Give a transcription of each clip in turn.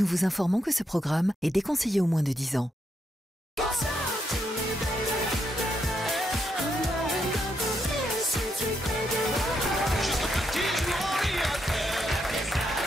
nous vous informons que ce programme est déconseillé aux moins de 10 ans.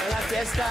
La fiesta,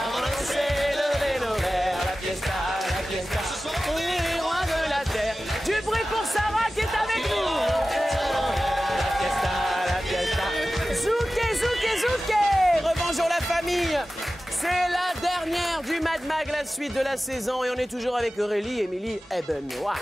la suite de la saison. Et on est toujours avec Aurélie, Émilie et Benoît.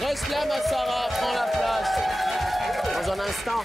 Reste là, ma Sarah, prends la place. Dans un instant,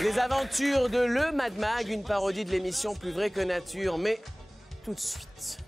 les aventures de Le Mad Mag, une parodie de l'émission Plus vrai que nature, mais tout de suite.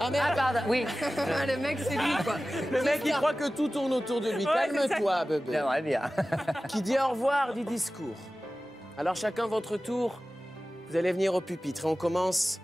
Ah mais Pardon, oui. le mec, c'est lui, quoi. le mec il croit que tout tourne autour de lui. Calme-toi, bébé. J'aimerais bien. Qui dit au revoir dit discours. Alors chacun votre tour, vous allez venir au pupitre. Et on commence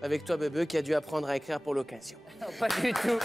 avec toi, bébé, qui a dû apprendre à écrire pour l'occasion. Pas du tout.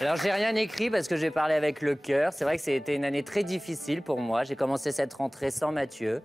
Alors j'ai rien écrit parce que j'ai parlé avec le cœur. C'est vrai que c'était une année très difficile pour moi. J'ai commencé cette rentrée sans Mathieu,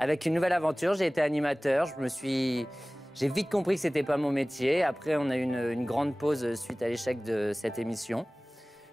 avec une nouvelle aventure. J'ai été animateur. Je me suis, j'ai vite compris que c'était pas mon métier. Après, on a eu une grande pause suite à l'échec de cette émission.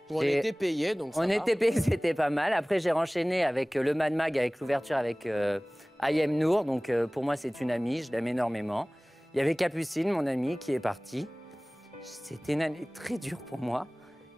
On était payé, donc ça On va. était payé, c'était pas mal. Après, j'ai enchaîné avec euh, le Mad Mag, avec l'ouverture avec euh, Ayem Nour. Donc, euh, pour moi, c'est une amie, je l'aime énormément. Il y avait Capucine, mon amie, qui est partie. C'était une année très dure pour moi.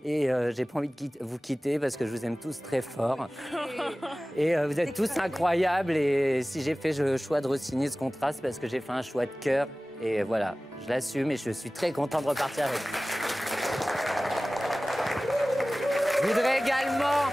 Et euh, j'ai pas envie de vous quitter parce que je vous aime tous très fort. Et euh, vous êtes tous incroyables. Et si j'ai fait le choix de re-signer ce contrat, c'est parce que j'ai fait un choix de cœur. Et voilà, je l'assume et je suis très content de repartir avec vous. Je voudrais également,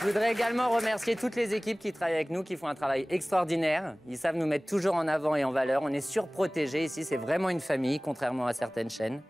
je voudrais également remercier toutes les équipes qui travaillent avec nous, qui font un travail extraordinaire. Ils savent nous mettre toujours en avant et en valeur. On est surprotégés ici, c'est vraiment une famille, contrairement à certaines chaînes.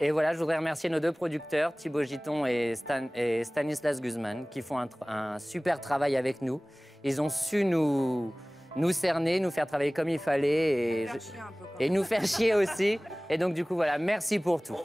Et voilà, je voudrais remercier nos deux producteurs, Thibaut Giton et, Stan- et Stanislas Guzman, qui font un, super travail avec nous. Ils ont su nous, nous cerner, nous faire travailler comme il fallait et, je- et nous faire chier aussi. Et donc, du coup, voilà, merci pour tout.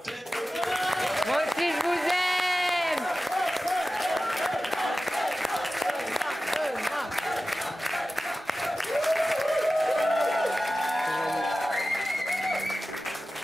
Moi aussi, je vous aime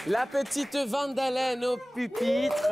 La petite Vandalène au pupitre.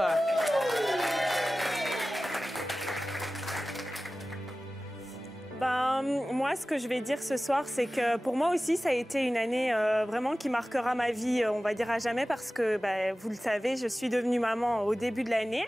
Ben, moi, ce que je vais dire ce soir, c'est que pour moi aussi, ça a été une année euh, vraiment qui marquera ma vie, euh, on va dire à jamais, parce que ben, vous le savez, je suis devenue maman au début de l'année.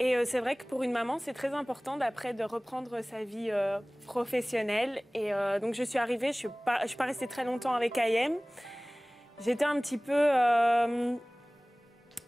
Et euh, c'est vrai que pour une maman, c'est très important d'après de reprendre sa vie professionnelle. Et donc, je suis arrivée, je ne suis, pas- suis pas restée très longtemps avec Ayem. J'étais un petit peu. euh,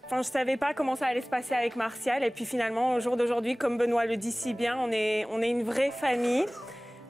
Enfin, je savais pas comment ça allait se passer avec Martial. Et puis finalement, au jour d'aujourd'hui, comme Benoît le dit si bien, on est, on est une vraie famille.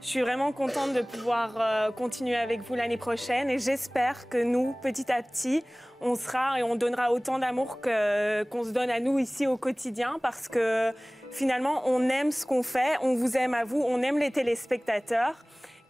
Je suis vraiment contente de pouvoir euh, continuer avec vous l'année prochaine. Et j'espère que nous, petit à petit, on sera et on donnera autant d'amour qu'on se donne à nous ici au quotidien. Parce que finalement, on aime ce qu'on fait, on vous aime à vous, on aime les téléspectateurs.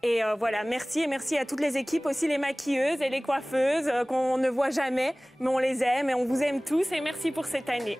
Et euh, voilà, merci et merci à toutes les équipes, aussi les maquilleuses et les coiffeuses euh, qu'on ne voit jamais, mais on les aime et on vous aime tous et merci pour cette année.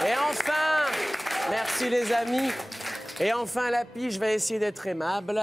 Et enfin, merci les amis. Et enfin, la pige, je vais essayer d'être aimable.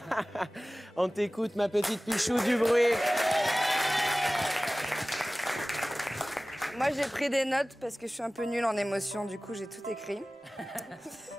On t'écoute, ma petite pichou du bruit. Moi, j'ai pris des notes parce que je suis un peu nulle en émotion, du coup, j'ai tout écrit.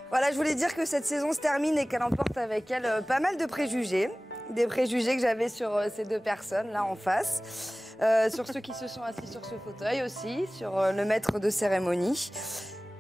voilà, je voulais dire que cette saison se termine et qu'elle emporte avec elle euh, pas mal de préjugés. Des préjugés que j'avais sur euh, ces deux personnes, là, en face. Euh, sur ceux qui se sont assis sur ce fauteuil aussi, sur le maître de cérémonie.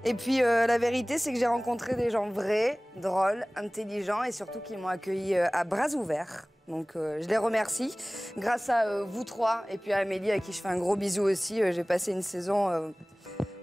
Et puis, la vérité, c'est que j'ai rencontré des gens vrais, drôles, intelligents et surtout qui m'ont accueilli à bras ouverts. Donc, euh, je les remercie. Grâce à euh, vous trois et puis à Amélie, à qui je fais un gros bisou aussi, euh, j'ai passé une saison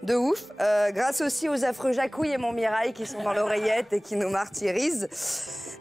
de ouf. Euh, grâce aussi aux affreux Jacouille et mon Mirail qui sont dans l'oreillette et qui nous martyrisent.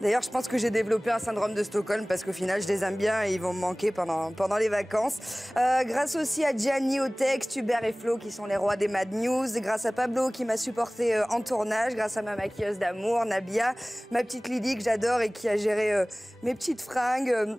D'ailleurs, je pense que j'ai développé un syndrome de Stockholm parce qu'au final, je les aime bien et ils vont me manquer pendant, pendant les vacances. Euh, grâce aussi à Gianni Otex, Hubert et Flo qui sont les rois des Mad News. Grâce à Pablo qui m'a supporté euh, en tournage. Grâce à ma maquilleuse d'amour, Nabia. Ma petite Lydie que j'adore et qui a géré mes petites fringues.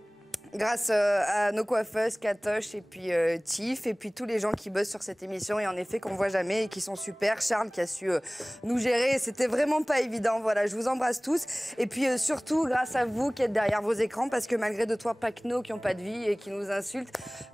Grâce euh, à nos coiffeuses, Katoche et puis euh, Tiff, et puis tous les gens qui bossent sur cette émission et en effet qu'on voit jamais et qui sont super. Charles qui a su euh, nous gérer, c'était vraiment pas évident. Voilà, je vous embrasse tous. Et puis surtout grâce à vous qui êtes derrière vos écrans, parce que malgré de toi pacno qui n'ont pas de vie et qui nous insultent,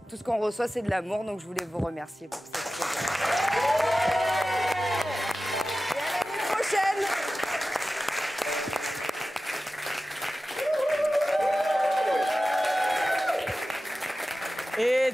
tout ce qu'on reçoit c'est de l'amour. Donc je voulais vous remercier pour cette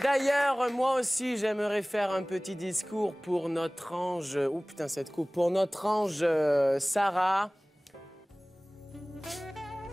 d'ailleurs, moi aussi, j'aimerais faire un petit discours pour notre ange. Oh putain, cette coupe. Pour notre ange euh, Sarah.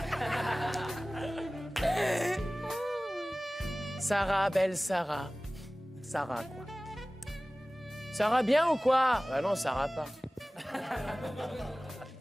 Sarah, belle Sarah. Sarah, quoi. Sarah bien ou quoi? Bah non, Sarah pas.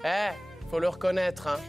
Eh, faut le reconnaître, hein.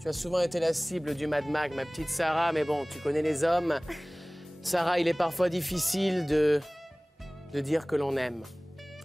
Tu as souvent été la cible du Mad Mag, ma petite Sarah, mais bon, tu connais les hommes. Sarah, il est parfois difficile de, de dire que l'on aime.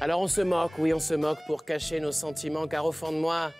Alors on se moque, oui, on se moque pour cacher nos sentiments, car au fond de moi,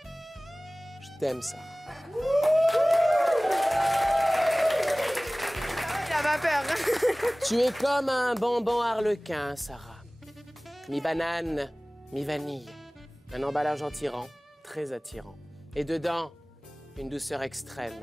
je t'aime, Sarah. Il a pas peur. Tu es comme un bonbon harlequin, Sarah. Mi-banane, mi-vanille. Un emballage attirant, très attirant. Et dedans, une douceur extrême.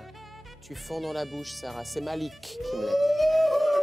Tu fonds dans la bouche, Sarah. C'est Malik qui me l'a dit.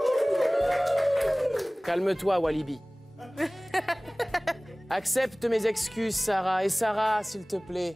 Calme-toi, Walibi. Accepte mes excuses, Sarah. Et Sarah, s'il te plaît,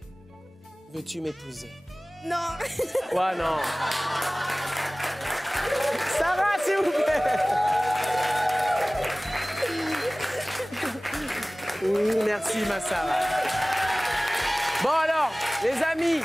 veux-tu m'épouser? Non. Quoi, non Sarah, s'il vous plaît Oui, merci, ma Sarah. Bon, alors, les amis,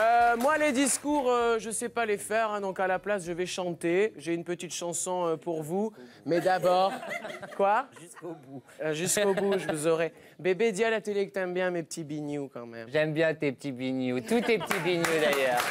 euh, moi, les discours, euh, je sais pas les faire, hein, donc à la place, je vais chanter. J'ai une petite chanson euh, pour vous, mais d'abord... Quoi? Jusqu'au bout. Euh, Jusqu'au bout, je vous aurai. Bébé, dis à la télé que t'aimes bien mes petits bignous, quand même. J'aime bien tes petits bignous, tous tes petits bignous d'ailleurs.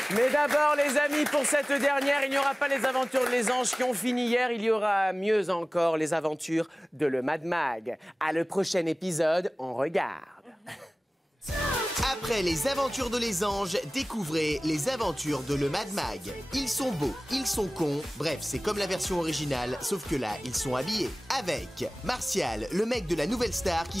Mais d'abord, les amis, pour cette dernière, il n'y aura pas les aventures de les anges qui ont fini hier. Il y aura mieux encore les aventures de le Mad Mag. À le prochain épisode, on regarde. Après les aventures de les anges, découvrez les aventures de le Mad Mag. Ils sont beaux, ils sont cons, bref, c'est comme la version originale, sauf que là, ils sont habillés. Avec Martial, le mec de la nouvelle star qui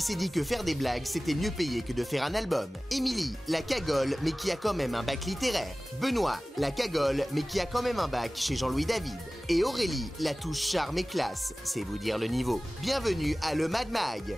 s'est dit que faire des blagues, c'était mieux payé que de faire un album. Émilie, la cagole, mais qui a quand même un bac littéraire. Benoît, la cagole, mais qui a quand même un bac chez Jean-Louis David. Et Aurélie, la touche charme et classe, c'est vous dire le niveau. Bienvenue à le Mad Mag.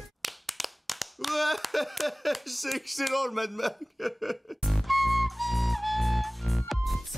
Ouais, c'est excellent le Mad Mag.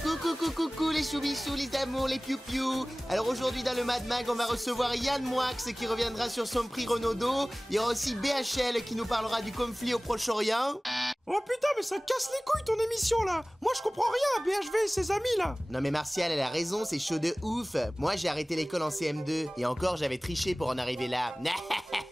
Coucou, coucou, coucou les choubichous, les amours, les piou-piou. Alors aujourd'hui dans le Mad Mag, on va recevoir Yann Moix qui reviendra sur son prix Renaudot. Il y aura aussi BHL qui nous parlera du conflit au Proche-Orient. Oh putain, mais ça casse les couilles ton émission là Moi je comprends rien, BHV et ses amis là Non mais Martial, elle a raison, c'est chaud de ouf. Moi j'ai arrêté l'école en CM2 et encore j'avais triché pour en arriver là.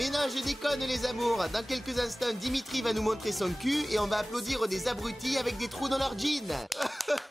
Mais non, je déconne les amours. Dans quelques instants, Dimitri va nous montrer son cul et on va applaudir des abrutis avec des trous dans leurs jeans.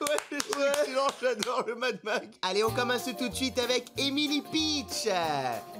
ouais, excellent, j'adore le Mad Mag. Allez, on commence tout de suite avec Emily Peach.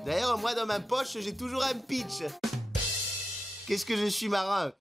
D'ailleurs, moi dans ma poche, j'ai toujours un pitch. Qu'est-ce que je suis marin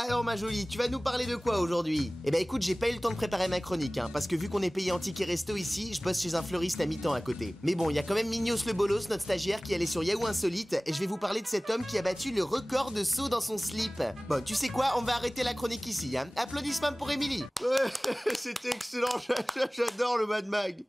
alors ma jolie, tu vas nous parler de quoi aujourd'hui? Eh ben écoute, j'ai pas eu le temps de préparer ma chronique, hein, parce que vu qu'on est payé en ticket resto ici, je bosse chez un fleuriste à mi-temps à côté. Mais bon, il y a quand même Mignos le bolos, notre stagiaire, qui allait sur Yahoo Insolite, et je vais vous parler de cet homme qui a battu le record de saut dans son slip. Bon, tu sais quoi, on va arrêter la chronique ici, hein. Applaudissements pour Émilie Ouais, c'était excellent, j'adore le Mad Mag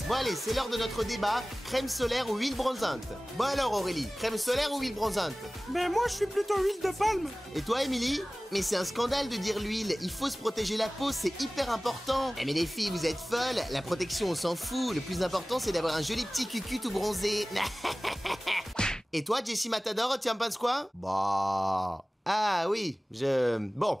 Bon allez, c'est l'heure de notre débat, crème solaire ou huile bronzante. Bon alors Aurélie, crème solaire ou huile bronzante Mais moi je suis plutôt huile de palme. Et toi Émilie Mais c'est un scandale de dire l'huile, il faut se protéger la peau, c'est hyper important. Eh mais les filles, vous êtes folles, la protection on s'en fout, le plus important c'est d'avoir un joli petit cucu tout bronzé. Et toi Jessie Matador, tu en penses quoi Bah... Ah oui, je... Bon...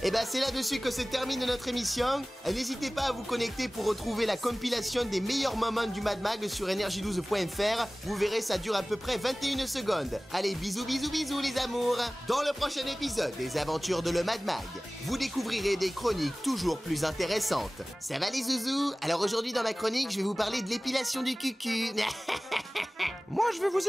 Et ben c'est là-dessus que se termine notre émission. N'hésitez pas à vous connecter pour retrouver la compilation des meilleurs moments du Mad Mag sur energie12.fr. Vous verrez, ça dure à peu près 21 secondes. Allez, bisous, bisous, bisous les amours. Dans le prochain épisode des aventures de le Mad Mag, vous découvrirez des chroniques toujours plus intéressantes. Ça va les zouzous? Alors aujourd'hui dans ma chronique, je vais vous parler de l'épilation du cucu. Moi, je vais vous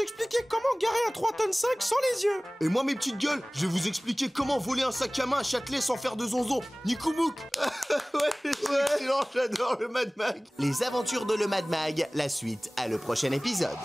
expliquer comment garer un 3 tonnes 5 sans les yeux. Et moi, mes petites gueules, je vais vous expliquer comment voler un sac à main à Châtelet sans faire de zonzon. Nikoumouk Ouais, excellent, j'adore le Mad Mag. Les aventures de le Mad Mag, la suite à le prochain épisode.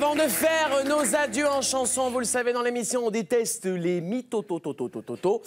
Avant de faire nos adieux en chanson, vous le savez, dans l'émission, on déteste les mythototototototo.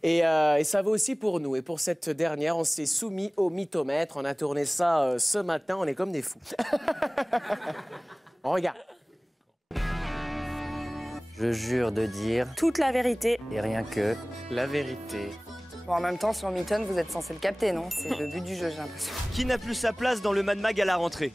Et, euh, et ça vaut aussi pour nous. Et pour cette dernière, on s'est soumis au mythomètre. On a tourné ça euh, ce matin. On est comme des fous. on regarde. Je jure de dire, Toute la vérité. et rien que, La vérité. Bon, en même temps, sur Mython, vous êtes censé le capter, non? C'est le but du jeu, j'ai l'impression. Qui n'a plus sa place dans le Mad Mag à la rentrée?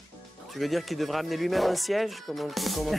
Tu veux dire qu'il devrait amener lui-même un siège? Comment, comment tu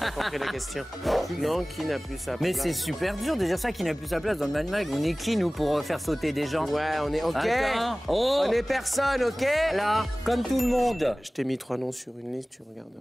pas compris la question. Non, qui n'a plus sa Mais place? c'est super dur de dire ça qui n'a plus sa place dans le Mad Mag. On est qui, nous, pour euh, faire sauter des gens? Ouais, on est OK. Attends. Oh On est personne, OK? Là, comme tout le monde. Je t'ai mis trois noms sur une liste, tu regardes.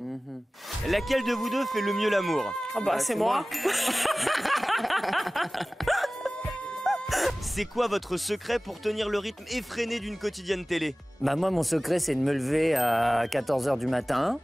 Laquelle de vous deux fait le mieux l'amour? Ah bah, c'est moi. C'est quoi votre secret pour tenir le rythme effréné d'une quotidienne télé? Bah moi, mon secret, c'est de me lever à 14h du matin,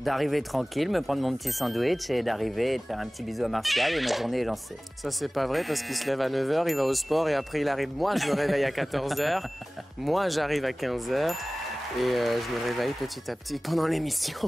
d'arriver tranquille, me prendre mon petit sandwich et d'arriver et de faire un petit bisou à Martial et ma journée est lancée. Ça, c'est pas vrai parce qu'il se lève à 9h, il va au sport et après il arrive. Moi, je me réveille à 14h. Moi, j'arrive à 15h. Et euh, je me réveille petit à petit pendant l'émission.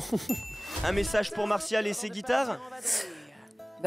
Un message pour Martial et ses guitares?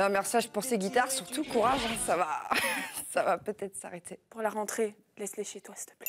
Un message pour ces guitares, surtout courage, hein, ça va, ça va peut-être s'arrêter. Pour la rentrée, laisse-les chez toi, s'il te plaît.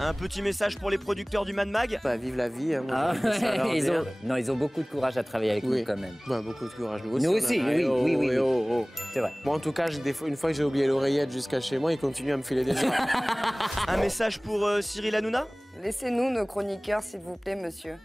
Un petit message pour les producteurs du Mad Mag bah, vive la vie. hein, moi, Ah, ils dire. ont... Non, ils ont beaucoup de courage à travailler avec Oui. nous quand même. Bah, beaucoup de courage. Nous Nous aussi, en a- oui, oh, oui, oui, oh, oui. oh, oh. C'est vrai. Moi, en tout cas, j'ai des fois- une fois que j'ai oublié l'oreillette jusqu'à chez moi, il continue à me filer des heures. Un message pour euh, Cyril Hanouna Laissez-nous nos chroniqueurs, s'il vous plaît, monsieur.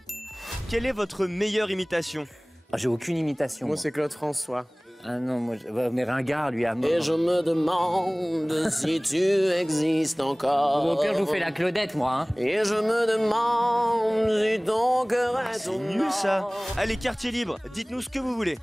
Quelle est votre meilleure imitation? Ah, J'ai aucune imitation. moi, moi. c'est Claude François. Ah non, moi, je- mais Ringard, lui, à mort. Et je me demande si tu existes encore. Au pire, je vous fais la Claudette, moi. Hein. Et je me demande si ton cœur est C'est nul ça Allez, quartier libre, dites-nous ce que vous voulez.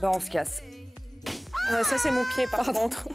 Ben, on se casse. Euh, ça, c'est mon pied, par contre.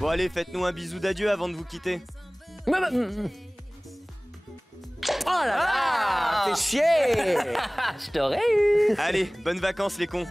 Bon allez, faites-nous un bisou d'adieu avant de vous quitter. Bah, mm, mm. Oh là là chier. Ah, je t'aurais eu. Allez, bonnes vacances les cons.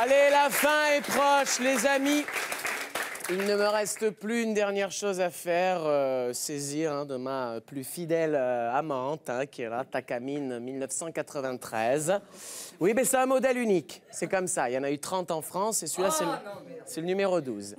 Allez, la fin est proche, les amis. Il ne me reste plus une dernière chose à faire, euh, saisir hein, de ma plus fidèle euh, amante, hein, qui est là, Takamine 1993. Oui, mais c'est un modèle unique, c'est comme ça. Il y en a eu 30 en France et celui-là, c'est le, le numéro 12.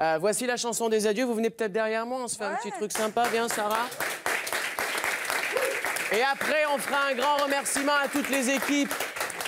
Euh, voici la chanson des adieux. Vous venez peut-être derrière moi, on se fait un petit truc sympa. Viens, Sarah. Et après, on fera un grand remerciement à toutes les équipes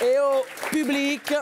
et au public.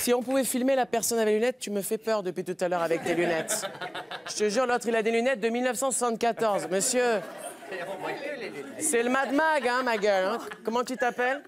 Si on pouvait filmer la personne avec les lunettes, tu me fais peur depuis tout à l'heure avec tes lunettes. Je te jure, l'autre, il a des lunettes de 1974. Monsieur, c'est le Mad Mag, hein, ma gueule. hein. Comment tu t'appelles?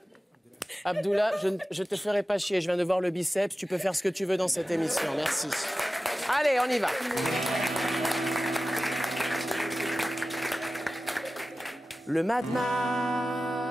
Abdullah, je, je te ferai pas chier. Je viens de voir le biceps. Tu peux faire ce que tu veux dans cette émission. Merci. Allez, on y va. Le Mad Mag.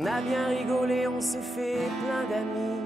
On a bien rigolé, on s'est fait plein d'amis.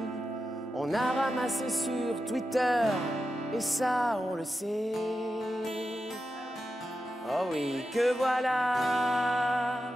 On a ramassé sur Twitter, et ça, on le sait. Oh oui, que voilà,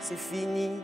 c'est fini.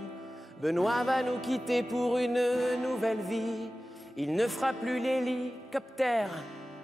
Benoît va nous quitter pour une nouvelle vie. Il ne fera plus l'hélicoptère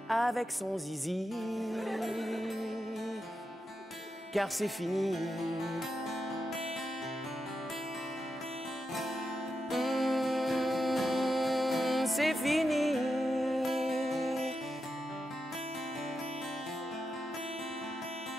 avec son zizi. Car c'est fini. C'est fini.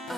Ah,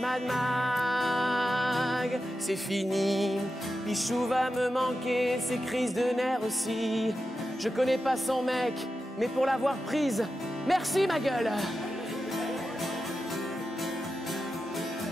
Mad Mag, c'est fini. Pichou va me manquer, ses crises de nerfs aussi. Je connais pas son mec, mais pour l'avoir prise, merci ma gueule.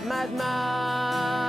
Mad Ma, c'est fini.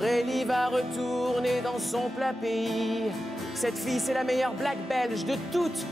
Aurélie va retourner dans son plat pays. Cette fille, c'est la meilleure black belge de toute,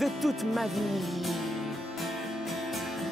de toute ma vie.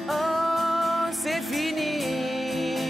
Oh, c'est fini.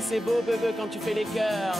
c'est beau, bebe, quand tu fais les cœurs.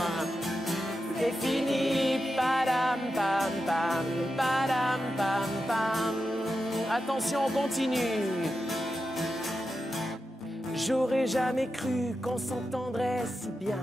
C'est fini, padam, pam, pam, padam, pam, pam. Attention, on continue. J'aurais jamais cru qu'on s'entendrait si bien.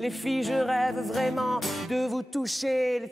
Les filles, je rêve vraiment de vous toucher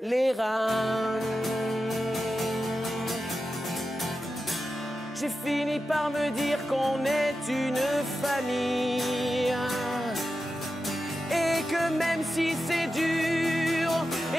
les- reins. J'ai fini par me dire qu'on est une famille. Et que même si c'est dur,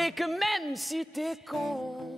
et que même si t'es con,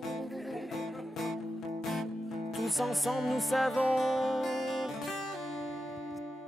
ensemble nous savons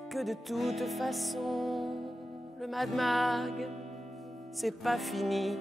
que de toute façon, le Mad Mag, c'est pas fini.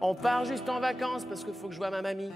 On part juste en vacances parce qu'il faut que je voie ma mamie.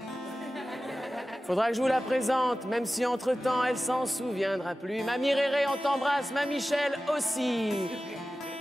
Faudra que je vous la présente, même si entre-temps elle s'en souviendra plus. Mamie Réré, on t'embrasse, ma Michel aussi.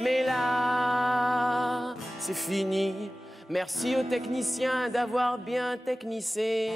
Mais là, c'est fini. Merci aux techniciens d'avoir bien technicé.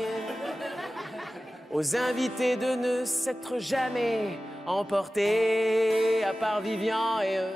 Aux invités de ne s'être jamais emportés, à part Vivian et... euh,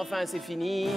enfin, c'est fini.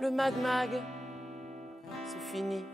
Le Mad Mag, c'est fini.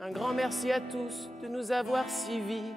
Un grand merci à tous de nous avoir suivis,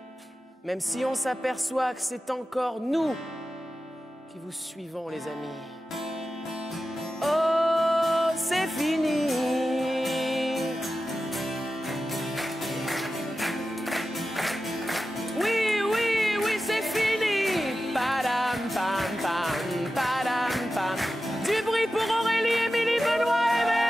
même si on s'aperçoit que c'est encore nous qui vous suivons, les amis. Oh, c'est fini.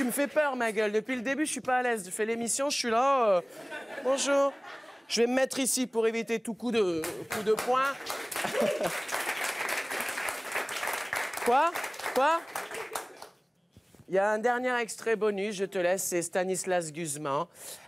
Tu me fais peur, ma gueule. Depuis le début, je suis pas à l'aise. Je fais l'émission, je suis là. euh, Bonjour. Je vais me mettre ici pour éviter tout coup de, coup de poing. Quoi? Quoi? Il y a un dernier extrait bonus, je te laisse, c'est Stanislas Guzman.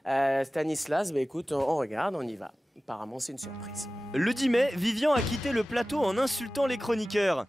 Euh, Stanislas, bah écoute, on, on regarde, on y va. Apparemment, c'est une surprise. Le 10 mai, Vivian a quitté le plateau en insultant les chroniqueurs.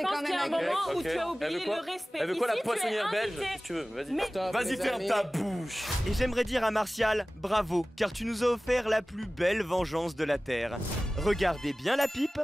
Je pense qu'il y a un moment où tu as oublié le respect. Elle veut quoi la Ici, tu es poissonnière belge invité. Si tu veux, vas-y. Ferme amis. ta bouche. Et j'aimerais dire à Martial, bravo, car tu nous as offert la plus belle vengeance de la Terre. Regardez bien la pipe.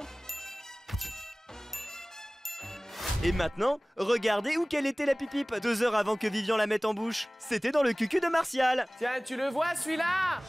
Et maintenant, regardez où qu'elle était la pipipe deux heures avant que Vivian la mette en bouche. C'était dans le cucu de Martial. Tiens, tu le vois celui-là?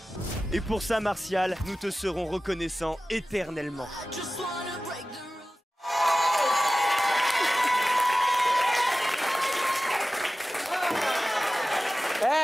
Et pour ça, Martial, nous te serons reconnaissants éternellement.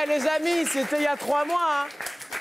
Eh les amis, c'était il y a trois mois. hein.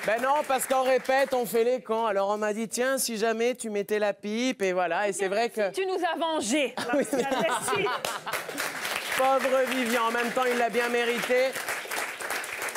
Ben non, parce qu'en répète, on fait les cons. Alors on m'a dit, tiens, si jamais tu mettais la pipe, et voilà. Et c'est vrai que. Tu nous as vengés. Pauvre Vivian, en même temps, il l'a bien mérité.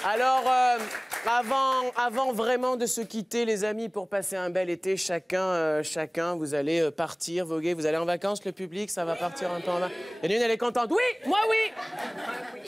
Alors, euh, avant, avant vraiment de se quitter, les amis, pour passer un bel été, chacun, euh, chacun, vous allez euh, partir, voguer, vous allez en vacances, le public, ça va partir un peu en vacances. Et l'une, elle est contente. Oui, moi, oui.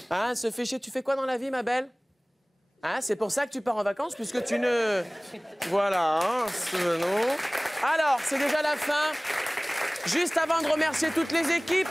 Hein, se fait chier. Tu fais quoi dans la vie, ma belle? Hein, c'est pour ça que tu pars en vacances, puisque tu ne... Voilà, hein, souvenons. Alors, c'est déjà la fin. Juste avant de remercier toutes les équipes,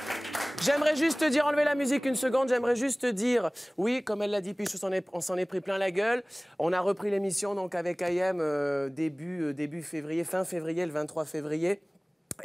j'aimerais juste te dire, enlever la musique une seconde, j'aimerais juste te dire, oui, comme elle l'a dit, Pichou, on s'en est- on s'en est pris plein la gueule. On a repris l'émission donc avec IM euh, début, euh, début février, fin février, le 23 février.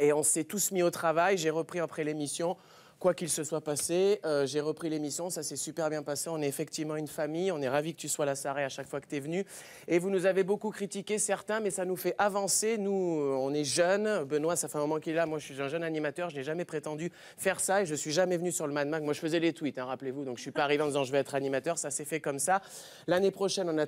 Et on s'est tous mis au travail. J'ai repris après l'émission. Quoi qu'il se soit passé, euh, j'ai repris l'émission, ça s'est super bien passé. On est effectivement une famille, on est ravis que tu sois là, Sarah, à chaque fois que tu es venu. Et vous nous avez beaucoup critiqué, certains, mais ça nous fait avancer. Nous, euh, on est jeunes. Benoît, ça fait un moment qu'il est là. Moi, je suis un jeune animateur, je n'ai jamais prétendu faire ça et je suis jamais venu sur le Mad Mag. Moi, je faisais les tweets, hein, rappelez-vous. Donc, je suis pas arrivé en disant je vais être animateur, ça s'est fait comme ça. L'année prochaine, on a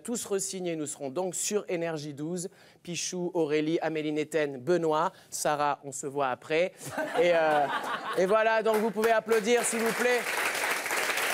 tous re-signé. Nous serons donc sur Énergie 12. Pichou, Aurélie, Amélie Néten, Benoît, Sarah, on se voit après. Et, euh, et voilà, donc vous pouvez applaudir, s'il vous plaît.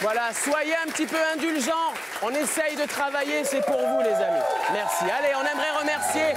Voilà, soyez un petit peu indulgents. On essaye de travailler, c'est pour vous, les amis. Merci. Allez, on aimerait remercier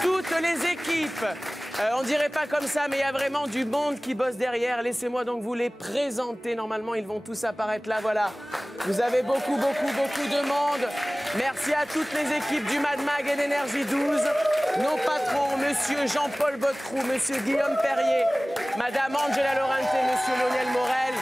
toutes les équipes. Euh, on dirait pas comme ça, mais il y a vraiment du monde qui bosse derrière. Laissez-moi donc vous les présenter. Normalement, ils vont tous apparaître là. Voilà. Vous avez beaucoup, beaucoup, beaucoup de monde. Merci à toutes les équipes du Mad Mag et d'Énergie 12. Nos patrons, monsieur Jean-Paul Botrou, monsieur Guillaume Perrier, madame Angela Lorente, monsieur Lionel Morel.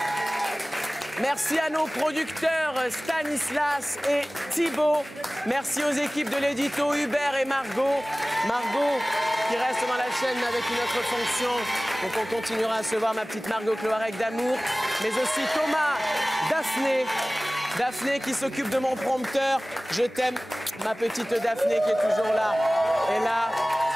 Merci à nos producteurs Stanislas et Thibaut. Merci aux équipes de l'édito Hubert et Margot. Margot qui reste dans la chaîne avec une autre fonction. Donc on continuera à se voir ma petite Margot Cloarec d'amour. Mais aussi Thomas, Daphné. Daphné qui s'occupe de mon prompteur. Je t'aime, ma petite Daphné qui est toujours là. Et là,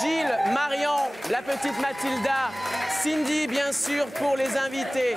Gilles, Marion, la petite Mathilda, Cindy, bien sûr, pour les invités.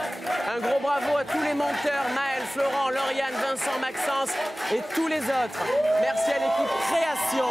Un gros bravo à tous les monteurs, Maël, Florent, Lauriane, Vincent, Maxence et tous les autres. Merci à l'équipe création,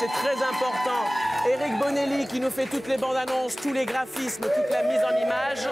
c'est très important. Eric Bonelli qui nous fait toutes les bandes annonces, tous les graphismes, toute la mise en image.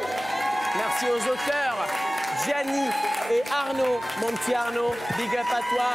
Merci aux auteurs, Gianni et Arnaud, mon Arnaud. Big up à toi.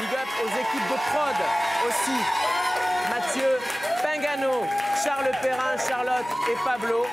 Big up aux équipes de prod aussi. Mathieu, Pingano, Charles Perrin, Charlotte et Pablo.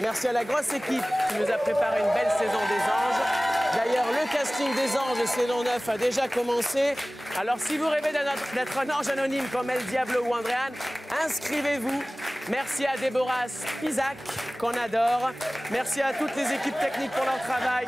Merci à la grosse équipe qui nous a préparé une belle saison des anges. D'ailleurs, le casting des anges saison 9 a déjà commencé. Alors, si vous rêvez d'être un ange anonyme comme El Diablo ou Andréane, inscrivez-vous. Merci à Déborah Isaac, qu'on adore. Merci à toutes les équipes techniques pour leur travail.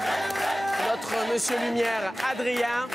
Notre monsieur Lumière, Adrien.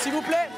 S'il vous plaît,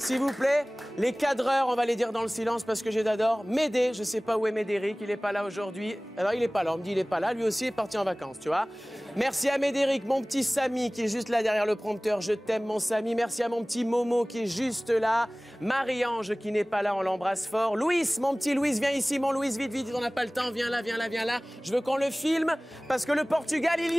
s'il vous plaît, les cadreurs, on va les dire dans le silence parce que j'ai d'adore. Médé, je sais pas où est Médéric, il est pas là aujourd'hui. Alors il est pas là, on me dit il est pas là, lui aussi est parti en vacances, tu vois. Merci à Médéric, mon petit Samy qui est juste là derrière le prompteur, je t'aime mon Samy. Merci à mon petit Momo qui est juste là. Marie-Ange qui n'est pas là, on l'embrasse fort. Louis, mon petit Louis, viens ici, mon Louis, vite, vite, on n'a pas le temps, viens là, viens là, viens là. Je veux qu'on le filme parce que le Portugal, il y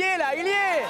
est là, il y est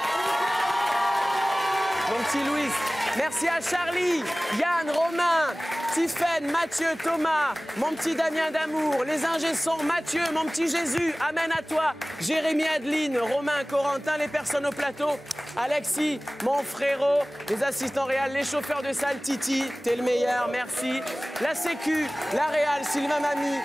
mon petit Louis. Merci à Charlie, Yann, Romain, Tiffaine, Mathieu, Thomas, mon petit Damien d'amour, les ingé sons, Mathieu, mon petit Jésus, Amen à toi, Jérémy, Adeline, Romain, Corentin, les personnes au plateau, Alexis, mon frérot, les assistants réels, les chauffeurs de salle, Titi, t'es le meilleur, merci. La Sécu, la Réal, Sylvain Mamie,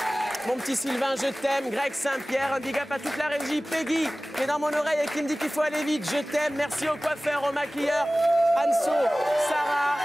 mon petit Sylvain, je t'aime. Greg Saint-Pierre, un big up à toute la régie. Peggy, qui est dans mon oreille et qui me dit qu'il faut aller vite. Je t'aime. Merci au coiffeur, au maquilleur. Anso, Sarah.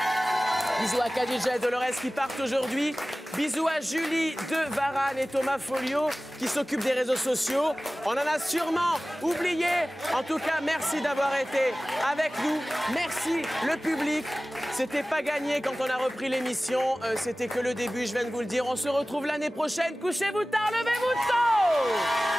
Bisous à Khadija et Dolores qui partent aujourd'hui. Bisous à Julie de Varane et Thomas Folio qui s'occupent des réseaux sociaux. On en a sûrement oublié. En tout cas, merci d'avoir été avec nous. Merci le public. C'était pas gagné quand on a repris l'émission. Euh, C'était que le début, je viens de vous le dire. On se retrouve l'année prochaine. Couchez-vous tard, levez-vous tôt